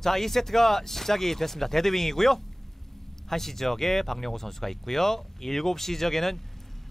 자, 2세트가 시작이 됐습니다. 데드윙이고요. 한시 지역에 박영호 선수가 있고요. 7시 지역에는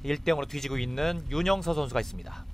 1대0으로 뒤지고 있는 윤영서 선수가 있습니다.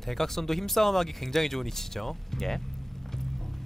대각선도 힘싸움하기 굉장히 좋은 위치죠. 예.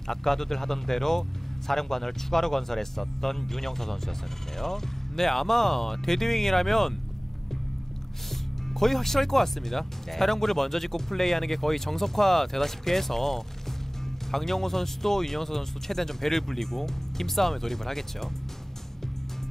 아까도들 하던 대로 사령관을 추가로 건설했었던 윤영서 선수였었는데요. 네 아마 데드윙이라면 거의 확실할 것 같습니다. 네. 사령부를 먼저 짓고 플레이하는 게 거의 정석화 되다시피 해서 박영호 선수도 윤영서 선수도 최대한 좀 배를 불리고 힘싸움에 돌입을 하겠죠.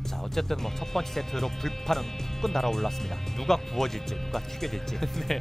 자, 어쨌든 뭐 첫 번째 세트로 불판은 후끈 날아올랐습니다. 누가 구워질지, 누가 튀겨질지. 네.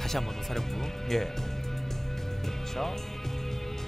다시 한번더 사령부. 예. 그렇죠.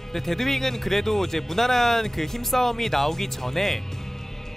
근데 데드윙은 그래도 이제 무난한 그 힘싸움이 나오기 전에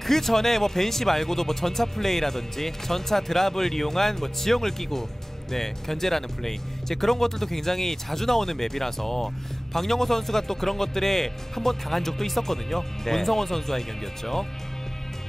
그 전에 뭐 벤시 말고도 뭐 전차 플레이라든지 전차 드랍을 이용한 뭐 지형을 끼고 네 견제라는 플레이 이제 그런 것들도 굉장히 자주 나오는 맵이라서 박영호 선수가 또 그런 것들에 한번 당한 적도 있었거든요 네. 문성원 선수와의 경기였죠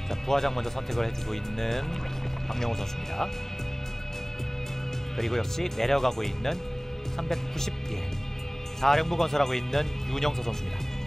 자, 부하장 먼저 선택을 해주고 있는 박명호 선수입니다. 그리고 역시 내려가고 있는 390예. 사령부 건설하고 있는 윤영서 선수입니다.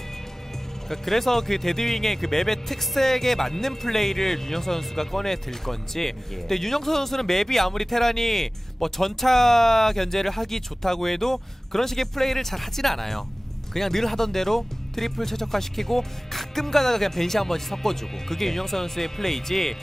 그러니까 그래서 그 데드윙의 그 맵의 특색에 맞는 플레이를 윤영서 선수가 꺼내 들 건지 예. 근데 윤영서 선수는 맵이 아무리 테란이 뭐 전차 견제를 하기 좋다고 해도 그런 식의 플레이를 잘 하진 않아요. 그냥 늘 하던 대로 트리플 최적화시키고 가끔 가다가 그냥 벤시 한 번씩 섞어주고 그게 네. 윤영서 선수의 플레이지.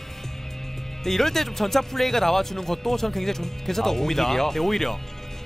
근데 이럴 때 좀 전차 플레이가 나와주는 것도 저는 굉장히 좀 괜찮다고 아, 봅니다. 오히려? 네, 오히려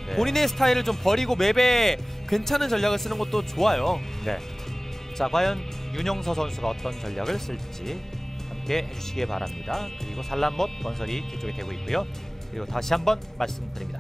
네. 본인의 스타일을 좀 버리고 맵에 괜찮은 전략을 쓰는 것도 좋아요. 네. 자, 과연 윤영서 선수가 어떤 전략을 쓸지 함께 해주시기 바랍니다. 그리고 산란못 건설이 뒤쪽에 되고 있고요. 그리고 다시 한번 말씀드립니다.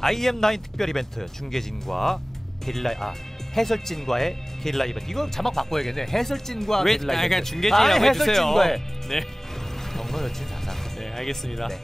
IM9 특별 이벤트 중계진과 게릴라 아 해설진과의 게릴라 이벤트 이거 자막 바꿔야겠네. 해설진과 왜 게릴라 아, 이벤트. 중계진이라고 아, 해주세요. 해설진과의 네, 경로 여친 사상. 네 알겠습니다. 네.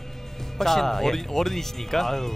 훨씬 자, 예. 어른, 어른이시니까. 아유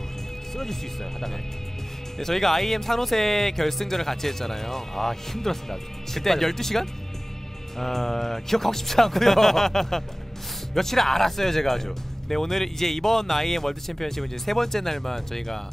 쓰러질 수 있어요 하다가. 네, 저희가 IM 산호세 결승전을 같이 했잖아요. 아 힘들었습니다. 그때 빨리- 12시간? 어, 기억하고 싶지 않고요. 며칠을 알았어요 제가 아주. 네, 오늘 이제 이번 IM 월드 챔피언십은 이제 세 번째 날만 저희가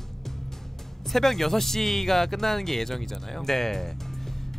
새벽 6시가 끝나는 게 예정이잖아요. 네.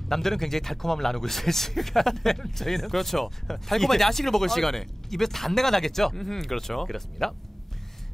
남들은 굉장히 달콤함을 나누고 있어요 시간에 저희는 그렇죠. 달콤한 예. 야식을 먹을 어, 시간에. 입에서 단내가 나겠죠. 음, 그렇죠. 그렇습니다.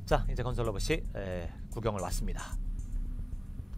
자 이제 건설 에, 구경을 왔습니다.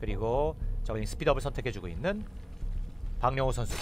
그리고 저기 스피드업을 선택해주고 있는 박영호 선수.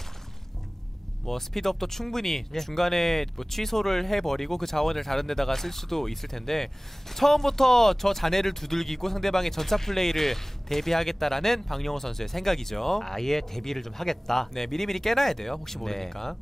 뭐 스피드업도 충분히 예. 중간에 뭐 취소를 해버리고 그 자원을 다른 데다가 쓸 수도 있을 텐데 처음부터 저 잔해를 두들기고 상대방의 전차 플레이를 대비하겠다라는 박영호 선수의 생각이죠. 아예 데뷔를 좀 하겠다. 네, 미리미리 깨놔야 돼요. 혹시 네. 모르니까.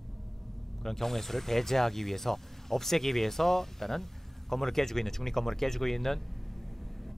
그런 경우의 수를 배제하기 위해서 없애기 위해서 일단은 건물을 깨주고 있는 중립 건물을 깨주고 있는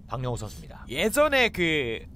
박영호 선수입니다. 예전에 그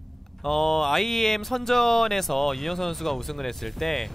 어, IEM 선전에서 윤영선 선수가 우승을 했을 때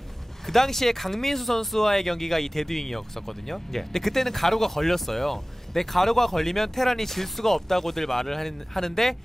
그 당시에 강민수 선수와의 경기가 이 데드윙이었었거든요. 예. 근데 그때는 가루가 걸렸어요. 근데 가루가 걸리면 테란이 질 수가 없다고들 말을 하는, 하는데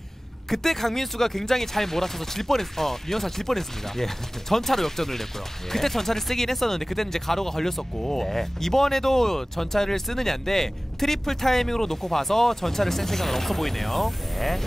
그때 강민수가 굉장히 잘 몰아쳐서 질 뻔했 어 윤영선 질 뻔했습니다. 예. 전차로 역전을 냈고요. 예. 그때 전차를 쓰긴 했었는데 그때는 이제 가루가 걸렸었고 네. 이번에도 전차를 쓰느냐인데 트리플 타이밍으로 놓고 봐서 전차를 쓸 생각은 없어 보이네요. 네.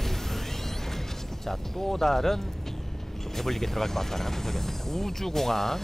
자, 또 다른 좀 배불리게 들어갈 것 같다는 분석이었습니다. 우주공항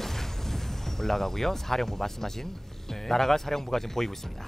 올라가고요. 사령부 말씀하신 네. 날아갈 사령부가 지금 보이고 있습니다.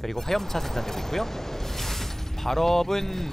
그리고 화염차 생산되고 있고요. 발업은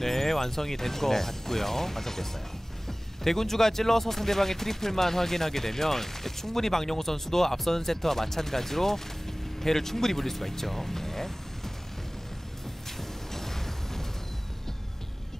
네 완성이 된 것 네. 같고요. 완성됐어요. 대군주가 찔러서 상대방의 트리플만 확인하게 되면 충분히 박영호 선수도 앞선 세트와 마찬가지로 배를 충분히 불릴 수가 있죠.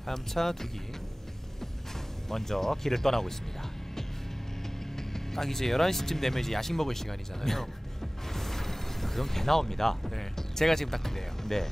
네. 함차 두기. 먼저 길을 떠나고 있습니다. 딱 이제 11시쯤 되면 이제 야식 먹을 시간이잖아요. 그럼 배 나옵니다. 네. 제가 지금 딱 그래요. 네.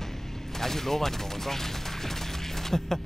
야식을 너무 많이 먹어서.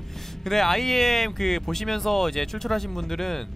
근데 IM 그 보시면서 이제 출출하신 분들은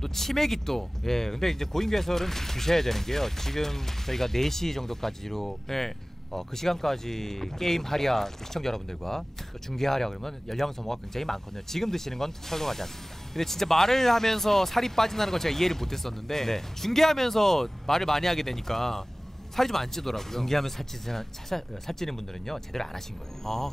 또 치맥이 또 예, 근데 이제 고인 괴설은 주셔야 되는 게요. 지금 저희가 4시 정도까지로 네. 어, 그 시간까지 게임 하랴 또 시청자 여러분들과 또 중계하랴 그러면 열량 소모가 굉장히 많거든요. 지금 드시는 건 가지 않습니다. 근데 진짜 말을 하면서 살이 빠진다는 걸 제가 이해를 못했었는데 네. 중계하면서 말을 많이 하게 되니까 살이 좀 안 찌더라고요. 경기하면서 살찌는 찾아, 어, 살찌는 분들은요 제대로 안 하신 거예요. 아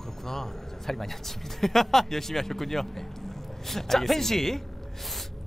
그렇구나. 살이 많이 안 찝니다. 열심히 하셨군요. 자 알겠습니다. 펜시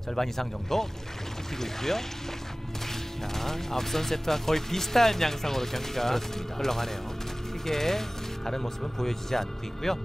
절반 이상 정도 뛰고 있고요. 자 앞선 세트와 거의 비슷한 양상으로 경기가 그렇습니다. 흘러가네요. 크게 다른 모습은 보여지지 않고 있고요.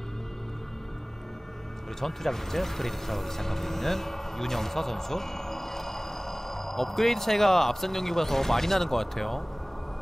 그리고 전투 자극제 스트레이트 들어가기 시작하고 있는 윤영서 선수. 업그레이드 차이가 앞선 경기보다 더 많이 나는 것 같아요.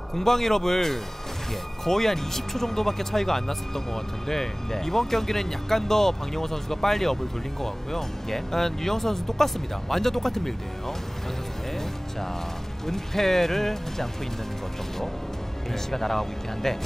공방 1업을 예. 거의 한 20초 정도밖에 차이가 안 났었던 것 같은데 네. 이번 경기는 약간 더 박영호 선수가 빨리 업을 돌린 것 같고요. 예. 한 유영 선수 똑같습니다. 완전 똑같은 빌드예요. 자 은폐를 하지 않고 있는 것 정도. 네. 펜시가 날아가고 있긴 한데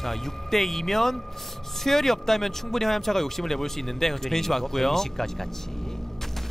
자 6대 2면 수열이 없다면 충분히 화염차가 욕심을 내볼 수 있는데 벤시 맞고요. 펜시까지 같이.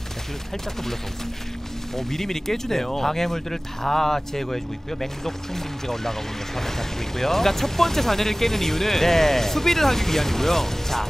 자, 뒤로 살짝 더 물러서고 있습니다. 어 미리미리 깨주네요. 방해물들을 다 제거해주고 있고요. 맹독충 빙지가 올라가고 있는 것을 잡히고 있고요. 그러니까 첫 번째 잔해를 깨는 이유는 네. 수비를 하기 위함이고요. 자,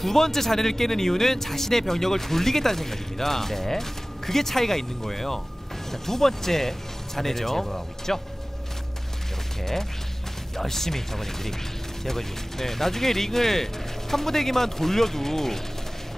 두 번째 잔해를 깨는 이유는 자신의 병력을 돌리겠다는 생각입니다. 네. 그게 차이가 있는 거예요. 자, 두 번째 잔해죠. 제거하고 있죠. 이렇게 열심히 저번님들이 제거해주고 있습니다. 네, 나중에 링을 한 부대기만 돌려도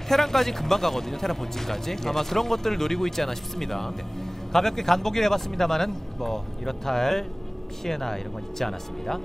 테란까지 금방 가거든요. 테란 본진까지. 예. 아마 그런 것들을 노리고 있지 않아 싶습니다. 네. 가볍게 간보기를 해봤습니다만은 뭐 이렇다 할 피해나 이런 건 있지 않았습니다.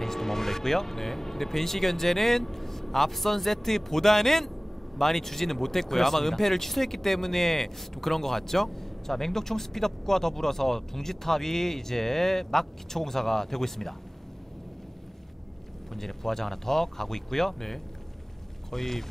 자, 벤시도 머물러 있고요. 네. 근데 벤시 견제는 앞선 세트보다는 많이 주지는 못했고요. 아마 그렇습니다. 은폐를 취소했기 때문에 좀 그런 것 같죠? 자, 맹독충 스피드업과 더불어서 둥지탑이 이제 막 기초공사가 되고 있습니다. 본진에 부하장 하나 더 가고 있고요. 네. 거의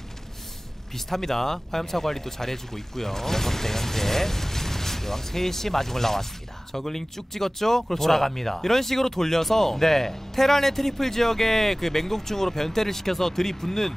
비슷합니다. 화염차 네. 관리도 잘해주고 있고요. 여섯 대 현재 여왕 셋이 마중을 나왔습니다. 저글링 쭉 찍었죠? 그렇죠. 돌아갑니다. 이런 식으로 돌려서 네. 테란의 트리플 지역에 그 맹독충으로 변태를 시켜서 들이붙는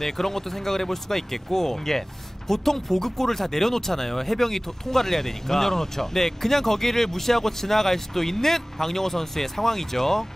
네 그런 것도 생각을 해볼 수가 있겠고 예. 보통 보급고를 다 내려놓잖아요 해병이 토- 통과를 해야 되니까 문 열어놓죠. 네 그냥 거기를 무시하고 지나갈 수도 있는 박영호 선수의 상황이죠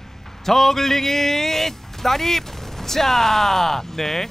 저글링이 난입 자, 네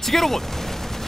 지게로봇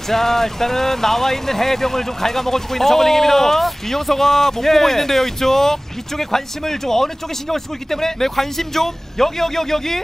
자 일단은 나와 있는 해병을 좀 갉아먹어주고 있는 저글링입니다. 윤영서가 못 예. 보고 있는데요 이쪽 이쪽에 관심을 좀 어느 쪽에 신경을 쓰고 있기 때문에 네 관심 좀네 여기 여기 여기 여기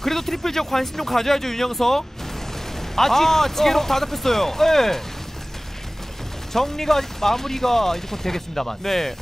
그래도 트리플 지역 관심 좀 가져야죠 윤영서 아직 아 지게로 어, 다 잡혔어요 네. 정리가 아직 마무리가 이제 곧 되겠습니다만. 네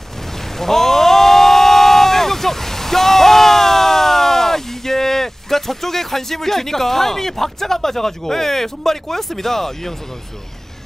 오, 어! 맹독충. 야 이게 그러니까 저쪽에 관심을 그러니까 주니까 타이밍이 박자가 안 맞아가지고 네 손발이 꼬였습니다 윤영서 선수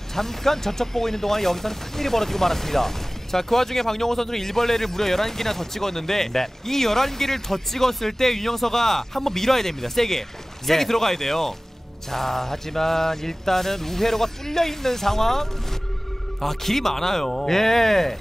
잠깐 저쪽 보고 있는 동안에 여기서는 큰일이 벌어지고 말았습니다. 자 그 와중에 박영호 선수는 일벌레를 무려 11개나 더 찍었는데 네. 이 11개를 더 찍었을 때 윤영서가 한번 밀어야 됩니다 세게 세게 네. 들어가야 돼요 자 하지만 일단은 우회로가 뚫려 있는 상황. 아 길이 많아요 예.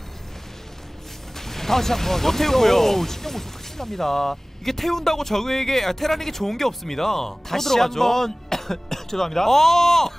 다시 한번 또 태우고요. 오, 신경 못 납니다. 이게 태운다고 적에게 아, 테란에게 좋은 게 없습니다 또 다시. 한번 죄송합니다. 어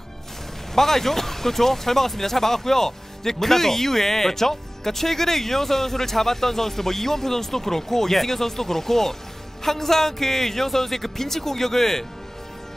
막아야죠 그렇죠 잘 막았습니다 잘 막았고요 이제 그 문화도. 이후에 그렇죠? 그러니까 최근에 윤영서 선수를 잡았던 선수들 뭐 이원표 선수도 그렇고 예. 이승현 선수도 그렇고 항상 그 윤영서 선수의 그 빈치 공격을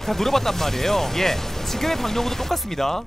다 노려봤단 말이에요. 예. 지금의 박영호도 똑같습니다.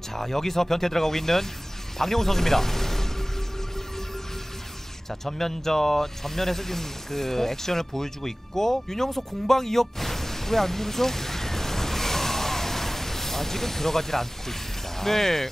자 여기서 변태 들어가고 있는 박영우 선수입니다. 자 전면전 전면에서 지금 그 어? 액션을 보여주고 있고 윤영서 공방 2업 왜 안 누르죠? 아직은 들어가질 않고 있습니다. 네.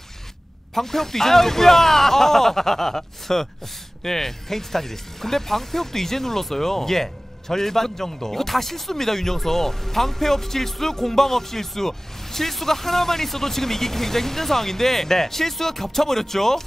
방패업도 이제! 눌렀고요. 아. 네. 페인트 탄이 됐습니다. 근데 방패업도 이제 눌렀어요. 예. 절반 정도. 이거 다 실수입니다, 윤영서. 방패업 실수, 공방업 실수. 실수가 하나만 있어도 지금 이기기 굉장히 힘든 상황인데 네. 실수가 겹쳐버렸죠.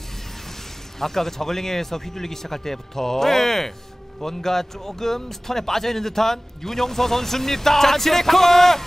아까 그 저글링에서 휘둘리기 시작할 때부터 네. 뭔가 조금 스턴에 빠져 있는 듯한 윤영서 선수입니다. 자, 아, 지레커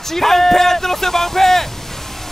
지레! 방패 안 들었어요, 방패.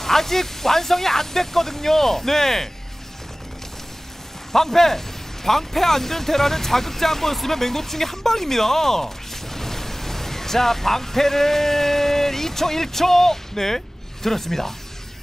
아직 완성이 안 됐거든요. 네. 방패. 방패 안 든 테라는 자극제 한 번 쓰면 맹독충이 한 방입니다. 자, 방패를 2초 1초 네. 들었습니다.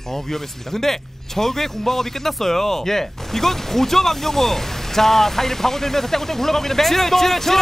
어 위험했습니다. 근데 적의 공방업이 끝났어요. 예. 이건 고점 악령호. 자, 사이를 파고들면서 떼고떼고 굴러가고 있는 지뢰, 맹독충! 지뢰, 지뢰!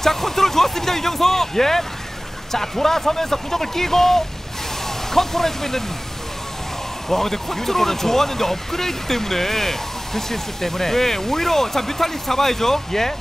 자 컨트롤 좋았습니다 윤정서. 예. 자, 돌아서면서 구적을 끼고 컨트롤 해주고 있는 와 근데 컨트롤은. 좋았는데 업그레이드 때문에 그 실수 때문에 네 오히려 자 뮤탈리스 잡아야죠 예.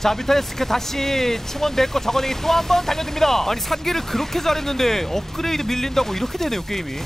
자 뮤탈리스크 다시 충원됐고 저거내기 또한 번 달려듭니다. 아니 산계를 그렇게 잘했는데 업그레이드 밀린다고 이렇게 되네요 게임이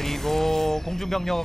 그리고 공중병력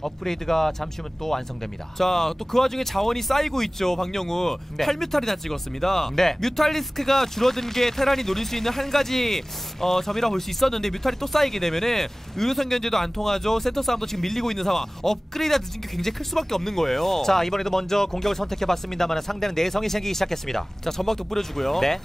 업그레이드가 잠시 후면 또 완성됩니다. 자 또 그 와중에 자원이 쌓이고 있죠 박영우 네. 8뮤탈이나 찍었습니다 네. 뮤탈리스크가 줄어든 게 테란이 노릴 수 있는 한 가지 어, 점이라 볼 수 있었는데 뮤탈이 또 쌓이게 되면은 의료선 견제도 안 통하죠 센터 싸움도 지금 밀리고 있는 상황 업그레이드가 늦은 게 굉장히 클 수밖에 없는 거예요 자 이번에도 먼저 공격을 선택해봤습니다만 상대는 내성이 생기기 시작했습니다. 자 전막도 뿌려주고요 네.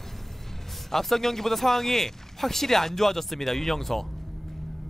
앞선 경기보다 상황이 확실히 안 좋아졌습니다 윤영서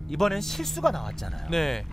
이번엔 실수가 나왔잖아요. 네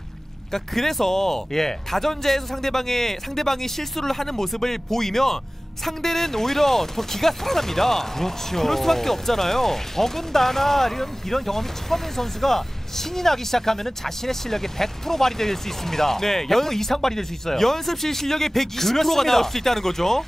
그러니까 그래서 예. 다전제에서 상대방의 상대방이 실수를 하는 모습을 보이면 상대는 오히려 더 기가 살아납니다 그렇죠. 그럴 수밖에 없잖아요 더군다나 이런 이런 경험이 처음인 선수가 신이 나기 시작하면은 자신의 실력이 100% 발휘될 수 있습니다. 네, 100% 이상 발휘될 수 있어요. 연습실 실력의 120%가 그렇습니다. 나올 수 있다는 거죠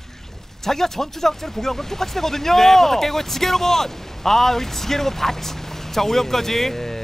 자기가 전투 작전을 복용한 건 똑같이 되거든요. 네 바닥 깨고 지게 로봇 아 여기 지게로고 바치. 자 오염까지 예.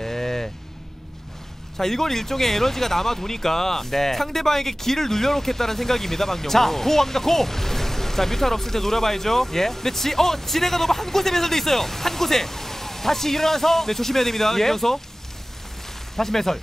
자 이건 일종의 에너지가 남아 도니까 네. 상대방에게 길을 눌려놓겠다는 생각입니다 방영우 자 고합니다 고. 자 뮤탈 없을 때 노려봐야죠 예. 근데 지, 어 지뢰가 너무 한 곳에 매설돼 있어요 한 곳에 다시 일어나서 네 조심해야 됩니다 예. 윤영서 다시 매설.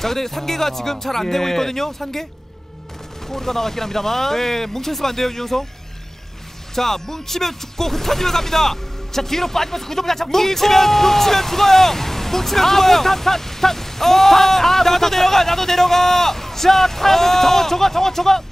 자 근데 산계가 지금 잘안 예. 되고 있거든요 산계 코르가 나갔긴 합니다만. 네 뭉쳤으면 안 돼요 윤영서 자 뭉치면 죽고 흩어지면 갑니다 자 뒤로 빠지면서 구조물 한번 뭉치면! 뭉치면 죽어요 뭉치면 아, 죽어요 못한 탄, 탄, 어, 아, 나도 내려가 나도 내려가 자, 타야 아. 정원 초과, 정원 초과.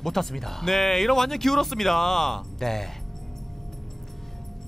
못 탔습니다. 네 이런 완전 기울었습니다 네.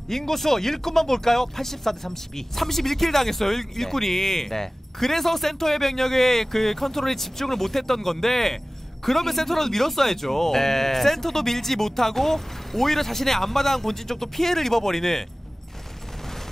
인구수 일꾼만 볼까요? 84대 32. 31킬 당했어요 일, 일꾼이 네. 그래서 센터의 병력에 그 컨트롤에 집중을 못했던 건데 그러면 센터라도 밀었어야죠. 네. 센터도 밀지 못하고 오히려 자신의 앞마당 본진 쪽도 피해를 입어버리는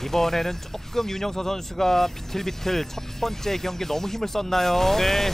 이번에는 조금 윤영서 선수가 비틀비틀 첫 번째 경기 너무 힘을 썼나요? 네.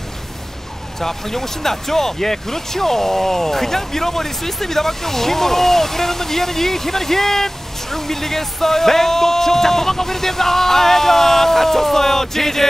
자 박영호 신났죠. 예, 그렇죠. 그냥 밀어버릴 수 있습니다 박영호. 힘으로 노래는 이해는 이 힘은 힘. 쭉 밀리겠어요. 맹독충 자 도망가고 있는데 아, 아! 갇혔어요. 지지.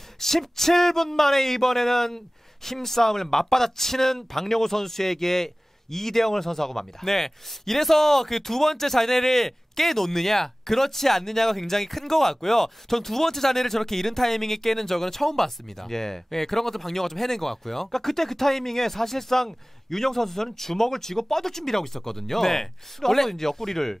17분 만에 이번에는 힘싸움을 맞받아치는 박영호 선수에게 2대 0을 선수하고 맙니다. 네. 이래서 그 두 번째 잔해를 깨놓느냐, 그렇지 않느냐가 굉장히 큰 것 같고요. 전 두 번째 잔해를 저렇게 이른 타이밍에 깨는 적은 처음 봤습니다. 예. 네, 그런 것도 박영호가 좀 해낸 것 같고요. 그러니까 그때 그 타이밍에 사실상 윤영 선수는 주먹을 쥐고 뻗을 준비를 하고 있었거든요. 네. 원래- 이제 옆구리를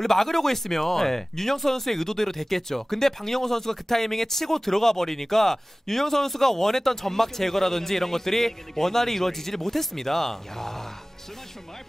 원래 막으려고 했으면 네. 윤영 선수의 의도대로 됐겠죠. 근데 박영호 선수가 그 타이밍에 치고 들어가 버리니까 윤영 선수가 원했던 점막 제거라든지 이런 것들이 원활히 이루어지지를 못했습니다. 야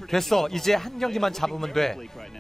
됐어 이제 한 경기만 잡으면 돼.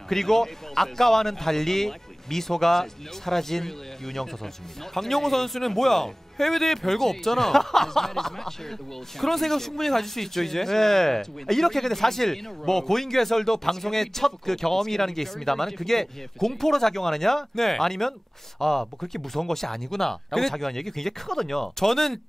그리고 아까와는 달리 미소가 사라진 윤영서 선수입니다. 박영호 선수는 뭐야? 해외 대회 별거 없잖아. 그런 생각 충분히 가질 수 있죠 이제. 네. 이렇게 근데 사실 뭐 고인규 해설도 방송의 첫 그 경험이라는 게 있습니다만 그게 공포로 작용하느냐 네. 아니면 아 뭐 그렇게 무서운 것이 아니구나라고 작용하는 얘기 굉장히 크거든요. 저는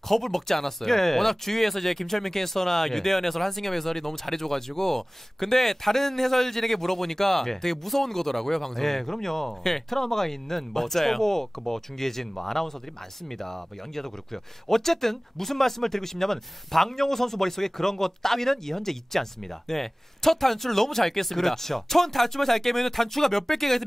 겁을 먹지 않았어요. 예. 워낙 주위에서 이제 김철민 캐스터나 예. 유대현 해설, 한승엽 해설이 너무 잘해줘가지고 근데 다른 해설진에게 물어보니까 예. 되게 무서운 거더라고요 방송. 네, 그럼요. 예. 트라우마가 있는 뭐 맞아요. 초보 그뭐 중계진 뭐 아나운서들이 많습니다. 뭐 연기자도 그렇고요. 어쨌든 무슨 말씀을 드리고 싶냐면 박영호 선수 머릿속에 그런 것 따위는 이 현재 있지 않습니다. 네. 첫 단추를 너무 잘 깼습니다. 그렇죠. 첫 단추만 잘 깨면 단추가 몇백 개가 있든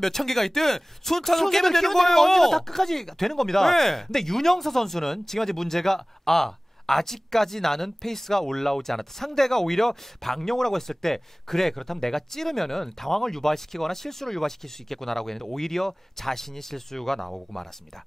몇천 개가 있든 순차적으로 깨면 되는 언제나 거예요. 다 끝까지 되는 겁니다. 네. 근데 윤영서 선수는 지금 현재 문제가 아 아직까지 나는 페이스가 올라오지 않았다. 상대가 오히려 박영호라고 했을 때 그래 그렇다면 내가 찌르면은 당황을 유발시키거나 실수를 유발시킬 수 있겠구나라고 했는데 오히려 자신이 실수가 나오고 말았습니다.